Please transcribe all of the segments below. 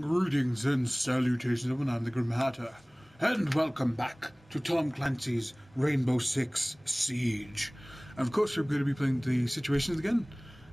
Greetings and salutations, everyone. I'm the Grim Hatter, and welcome back to Tom Clancy's Rainbow Six Siege. And of course, we're going to be playing the situations again,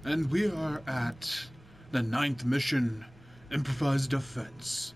and we are at the ninth mission, Improvised Defense.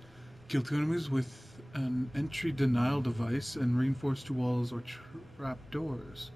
Kill two enemies with an entry denial device and reinforce two walls or trap doors.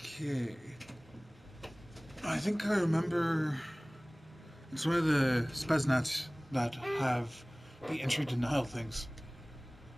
Okay. I think I remember it's one of the Spetsnaz that have the entry denial things.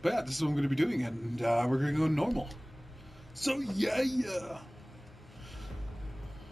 But yeah, this is what I'm going to be doing, and uh, we're going to go normal. So yeah, yeah.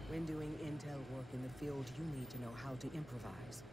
When doing intel work in the field, you need to know how to improvise.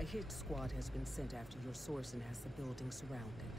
A hit squad has been sent after your source and has the building surrounded.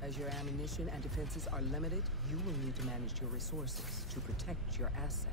As your ammunition and defenses are limited, you will need to manage your resources to protect your asset.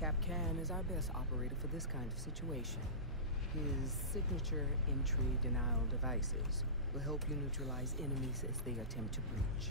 Kapkan is our best operator for this kind of situation. His signature entry denial devices will help you neutralize enemies as they attempt to breach.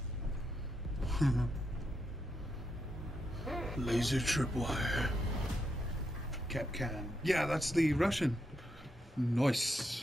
Laser tripwire. Kapkan. Yeah, that's the Russian. Nice.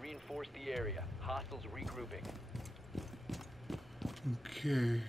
Reinforce the area. Hostiles regrouping. Okay.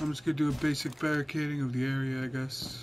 I'm just gonna do a basic barricading of the area, I guess.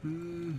Hmm.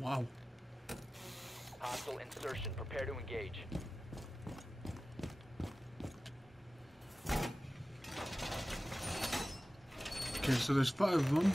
Wow. Hostile insertion. Prepare to engage. Okay, so there's five of them.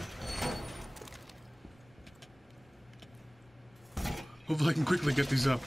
Hopefully I can quickly get these up.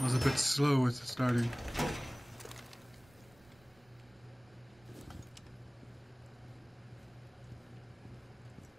I was a bit slow at starting.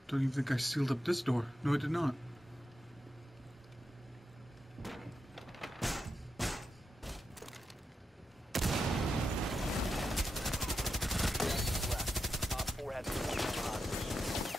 Don't even think I sealed up this door. No, I did not. Left. Op 4 has been on hostage.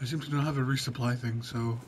I seem to resupply thing, so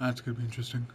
that's gonna be interesting.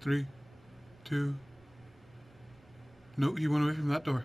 Three, two. No, he went away from that door.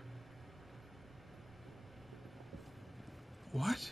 What?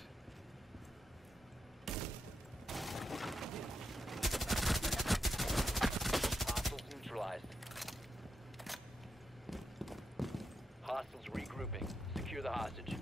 Hostiles neutralized. Hostiles regrouping. Secure the hostage.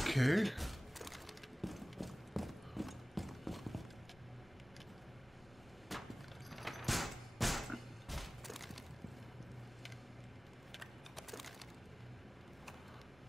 Okay.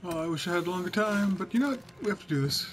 Oh, I wish I had longer time, but you know what? We have to do this.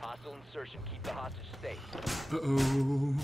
Hostile insertion. Keep the hostage safe. Uh-oh.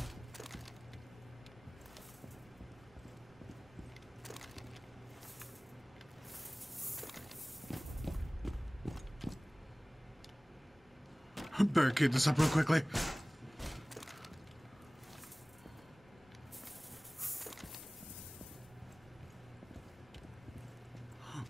Barricade this up real quickly.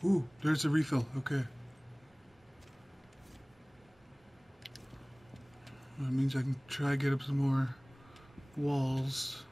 Ooh, there's a refill. Okay. That means I can try to get up some more walls.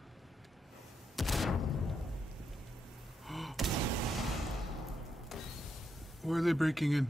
Where are they breaking in?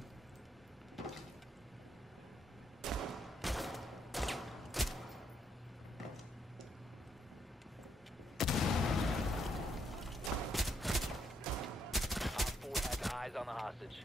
hostage.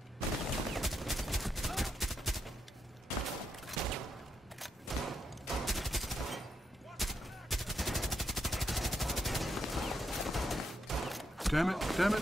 Damn it, damn it.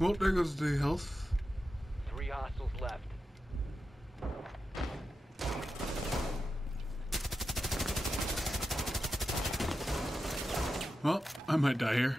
Well, there goes the health. Three hostiles left. Well, I might die here.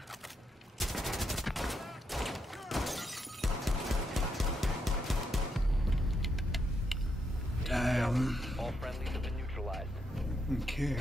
Okay.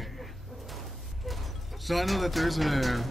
So I know that there's a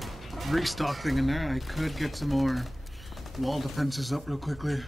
restock thing in there. I could get some more wall defenses up real quickly.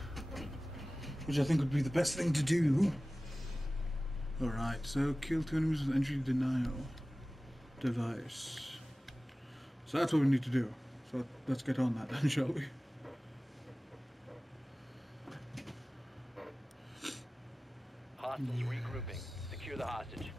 Which I think would be the best thing to do. Alright, so kill two enemies with entry denial device. So that's what we need to do. So let's get on that then, shall we? Hostiles regrouping. Secure the hostage.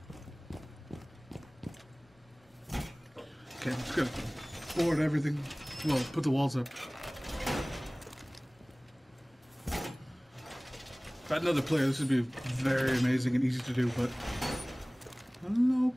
Okay, let's go. Forward everything. Well, put the walls up. If I had another player, this would be very amazing and easy to do, but... Nope.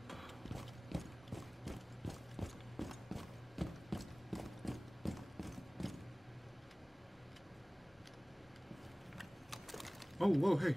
Oh, whoa, hey.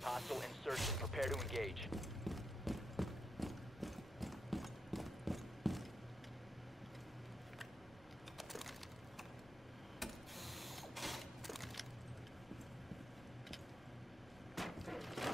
Hostile insertion. Prepare to engage.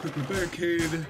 Quickly barricade.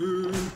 Uh,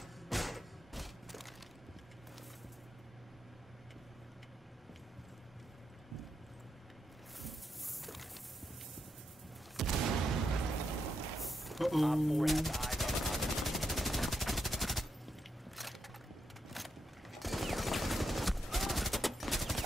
4 Uh-oh. has eyes on the hostage.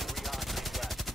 Three hostages left.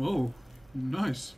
Whoa, nice.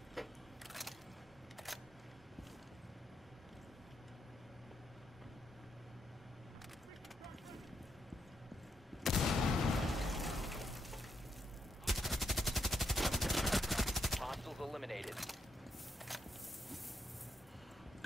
Hostiles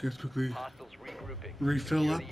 let's quickly. Refill up.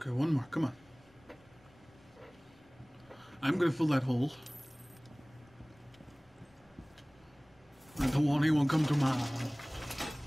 Okay, one more. Come on. I'm gonna fill that hole. I don't want anyone come through my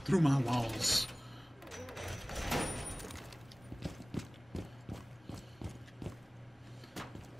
through my walls.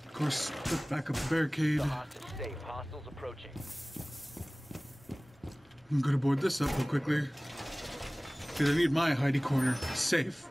Of course, put back up the barricade. Hostage safe. Hostiles approaching. I'm gonna board this up real quickly. Cause I need my hidey corner safe.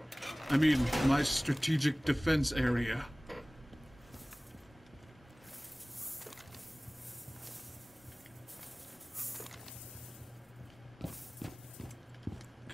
I mean, my strategic defense area.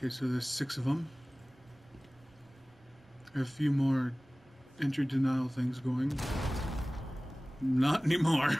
Okay, so there's six of them. A few more entry denial things going. Not anymore.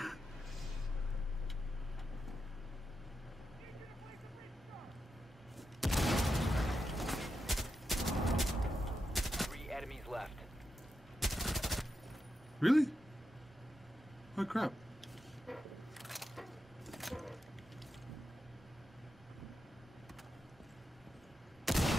Three enemies left. Really? Oh crap.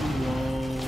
On the wall.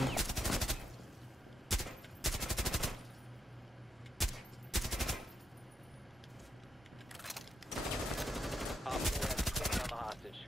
OPFOR has 20 on the hostage.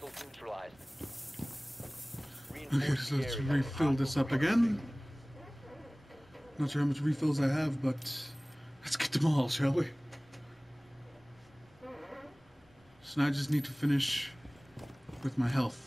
Hostiles neutralized. Okay, so let's refill this up again. Not sure how much refills I have, but let's get them all, shall we? So now I just need to finish with my health.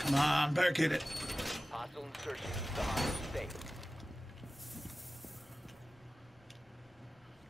Come on, barricade it. Hostile insertion. The hostage safe.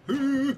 Uh.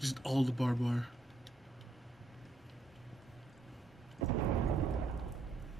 Just all the barbed wire.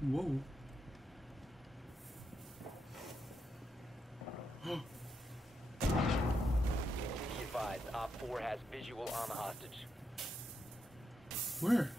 Whoa. Be advised, OPFOR has visual on the hostage. Where?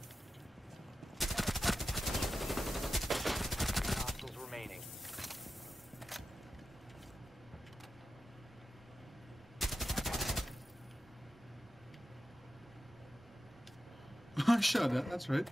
I shot it, that's right.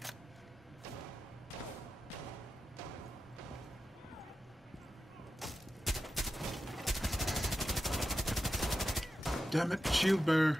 Damn it, shield bearer.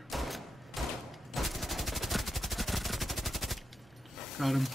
Got him.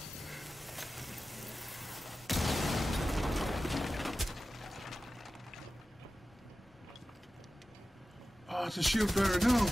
Oh, it's a shield bearer, no!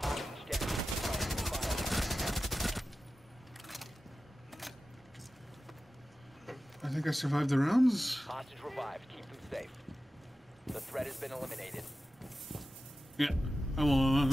Hostage down. Fire. I think I survived the rounds. Hostage revived. Keep them safe. The threat has been eliminated. Yeah, I won.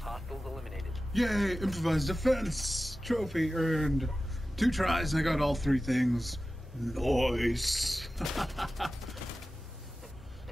Hostiles eliminated. Yay, improvised defense! Trophy earned. Two tries and I got all three things. Nice.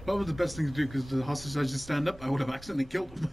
That was the best thing to do because the hostage tried to stand up, I would have accidentally killed him.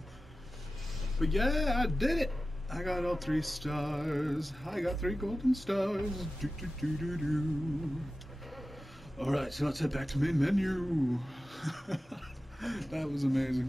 But yeah, I did it. I got all three stars. I got three golden stars. Do, do, do, do, do. All right, so let's head back to main menu. that was amazing.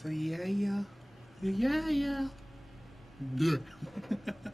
So yeah, yeah, yeah, yeah. Yeah.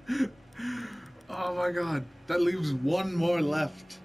oh my god, that leaves one more left.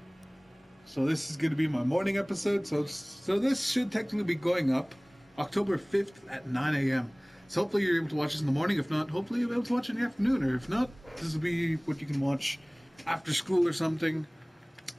So this is going to be my morning episode. So so this should technically be going up October 5th at 9 a.m. So hopefully you're able to watch this in the morning. If not, hopefully you'll be able to watch it in the afternoon. Or if not, this will be what you can watch after school or something.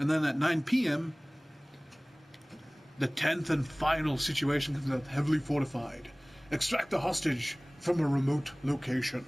And then at 9 p.m., the 10th and final situation comes out heavily fortified. Extract the hostage from a remote location.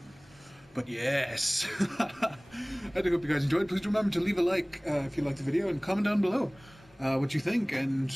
But yes, I do hope you guys enjoyed. Please remember to leave a like uh, if you liked the video and comment down below uh, what you think. And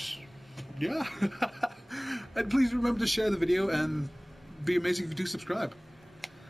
yeah, and please remember to share the video and be amazing if you do subscribe.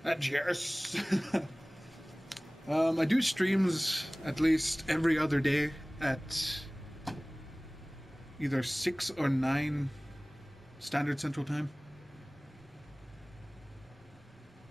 And yes, um, I do streams at least every other day at either six or nine standard central time.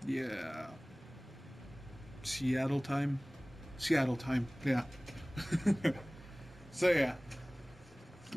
Yeah. Seattle time. Seattle time, yeah. so yeah.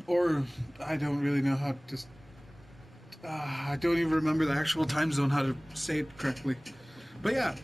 Or I don't really know how to. Uh, I don't even remember the actual time zone how to say it correctly. But yeah,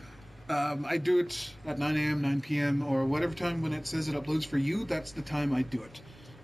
um, I do it at 9 a.m., 9 p.m., or whatever time when it says it uploads for you. That's the time I do it.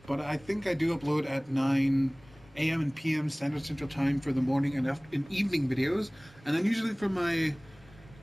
But I think I do upload at 9 a.m. and p.m. Standard Central Time for the morning and, after- and evening videos, and then usually for my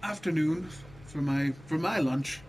afternoon for my for my lunch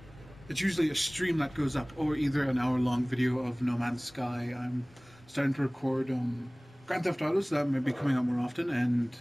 it's usually a stream that goes up or either an hour long video of no man's sky i'm starting to record um grand theft auto so that may be coming out more often and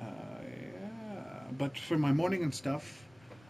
uh, yeah but for my morning and stuff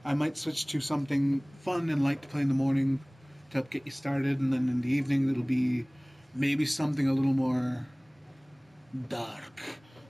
i might switch to something fun and light to play in the morning to help get you started and then in the evening it'll be maybe something a little more dark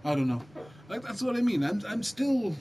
i don't know like that's what i mean i'm, I'm still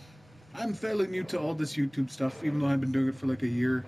I'm fairly new to all this YouTube stuff, even though I've been doing it for like a year.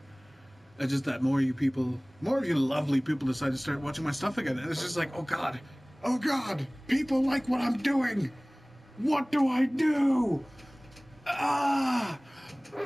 It's just that more of you people, more of you lovely people decide to start watching my stuff again. And it's just like, oh god, oh god, people like what I'm doing. What do I do? Ah,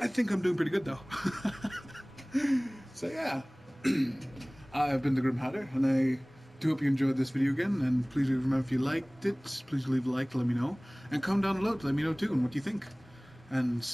I think I'm doing pretty good though. so yeah, I've been the Grim Hatter, and I do hope you enjoyed this video again. And please remember if you liked it, please leave a like to let me know, and comment down below to let me know too and what you think. And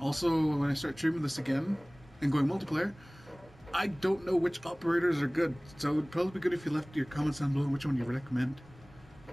also, when I start streaming this again and going multiplayer, I don't know which operators are good, so it'd probably be good if you left your comments down below which one you recommend.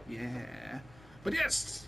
Yeah. But yes,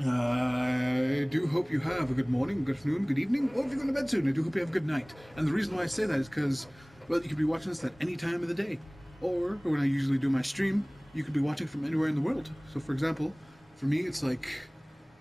I do hope you have a good morning, good afternoon, good evening, or if you're going to bed soon, I do hope you have a good night. And the reason why I say that is because, well, you could be watching this at any time of the day. Or, when I usually do my stream, you could be watching from anywhere in the world. So, for example, for me, it's like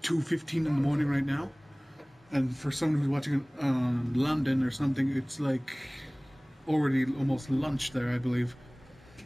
2.15 in the morning right now. And for someone who's watching in uh, London or something, it's like already almost lunch there, I believe.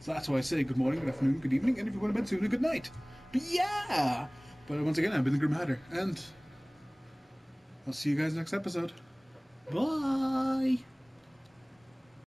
So that's why I say good morning, good afternoon, good evening, and if you're going to bed soon, a good night. But yeah! But once again, I've been the Grim Hatter, and I'll see you guys next episode. Bye!